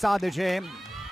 sadece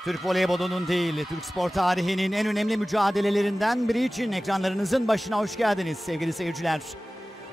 Türk voleybolunun değil, Türk spor tarihinin en önemli mücadelelerinden biri için ekranlarınızın başına hoş geldiniz sevgili seyirciler.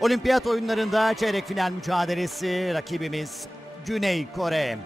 Olimpiyat oyunlarında çeyrek final mücadelesi rakibimiz Güney Kore.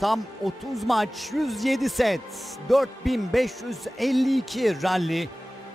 Tam 30 maç, 107 set, 4552 rally,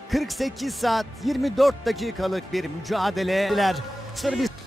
48 saat 24 dakikalık bir mücadeleler. Sırbistan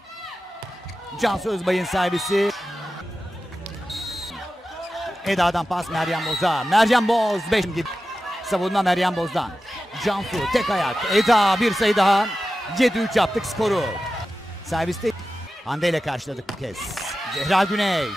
Cansu Özbay'ın servisi. Eda'dan pas Meryem Boz'a. Meryem Boz 5 gibi. Savunma Meryem Boz'dan. Cansu tek ayak. Eda bir sayı daha. 7-3 yaptık skoru. Serviste Hande ile karşıladık bu kez. Zehra Güneş.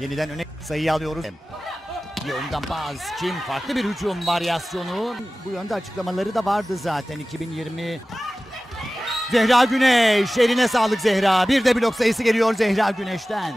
Yeniden öne sayıyı alıyoruz. Önden pas. Kim? Farklı bir hücum varyasyonu. Bu yönde açıklamaları da vardı zaten 2020 Zehra Güneş. Eline sağlık Zehra. Bir de blok sayısı geliyor Zehra Güneş'ten.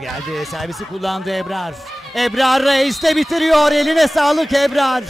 Geldi servisi kullandı Ebrar. Ebrar Reis de bitiriyor. Eline sağlık Ebrar.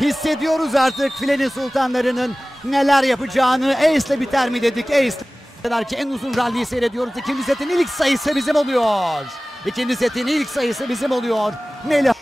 Hissediyoruz artık filenin sultanlarının neler yapacağını. Ace'le biter mi dedik. Ace kadar ki en uzun rally'yi seyrediyoruz. İkinci setin ilk sayısı bizim oluyor. İkinci setin ilk sayısı bizim oluyor. Melih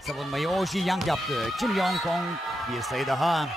savunmayı Oji Yang yaptı. Kim Yong Kong bir sayı daha.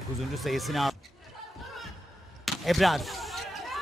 Dokuzuncu sayısını al. Ebrar.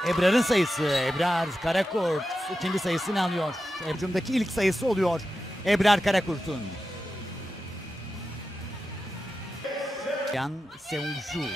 Ebrar'ın sayısı. Ebrar Karakurt ikinci sayısını alıyor. Hücumdaki ilk sayısı oluyor. Ebrar Karakurt'un. Yan Seungju.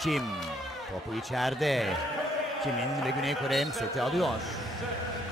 Kim. Topu içeride. Kimin ve Güney Kore seti alıyor.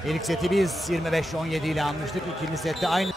İlk seti biz 25-17 ile almıştık. İkinci sette aynı.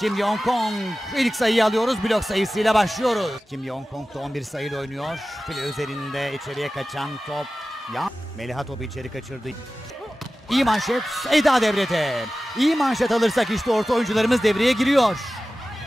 Kim Yong Kong ilk sayıyı alıyoruz. Blok sayısıyla başlıyoruz. Kim Yong Kong da 11 sayıyla oynuyor. File üzerinde içeriye kaçan top. Ya Meliha topu içeri kaçırdı. İyi manşet Eda devrede. İyi manşet alırsak işte orta oyuncularımız devreye giriyor.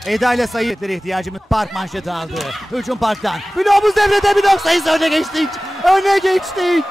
Eda ile sayıları ihtiyacımız park manşeti aldı. Hücum parktan. Bloğumuz devrede blok sayısı öne geçtik. Öne geçtik.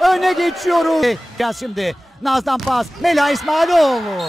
Öne geçiyoruz. Ya şimdi Naz'dan pas. Mela İsmailoğlu.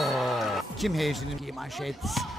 Kim heyecanın iyi manşet.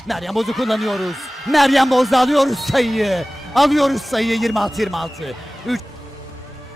Meryem Boz'u kullanıyoruz. Meryem Boz'da alıyoruz sayıyı. Alıyoruz sayıyı 26-26. 3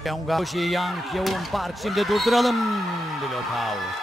Yonga Yoshi Yang Yoğun Park şimdi durduralım. Blok out.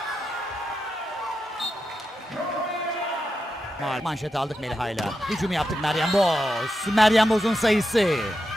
Mal- Manşet aldık Meliha'yla. Hücum yaptık Meryem Boz. Meryem Boz'un sayısı.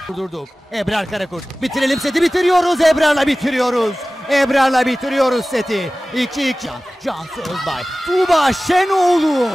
Durdurduk. Ebrar Karakurt. Bitirelim seti bitiriyoruz. Ebrar'la bitiriyoruz. Ebrar'la bitiriyoruz seti. 2-2. Can, Cansu Özbay. Tuğba Şenoğlu.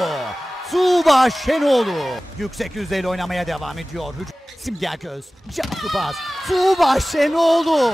Tuğba Şenoğlu. Yüksek yüzdeyle oynamaya devam ediyor. Simge Aköz. Cansu Pas. Tuğba Şenoğlu.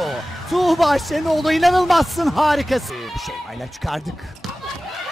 Tuğba Şenoğlu inanılmazsın harikasın. Bir şey bayla çıkardık.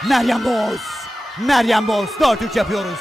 Meryem Boz. Meryem Boz 4-3 yapıyoruz.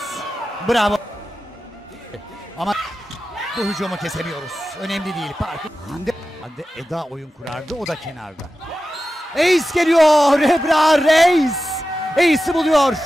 Bravo. Ama bu hücumu kesemiyoruz. Önemli değil. Park. Hande, Hande Eda oyun kurardı. O da kenarda. Ace geliyor. Ebrar Ace. Ace'i buluyor.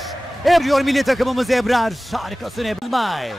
Ebriyor milli takımımız Ebrar. Harikasın Ebrar.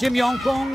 Kim Yong Kong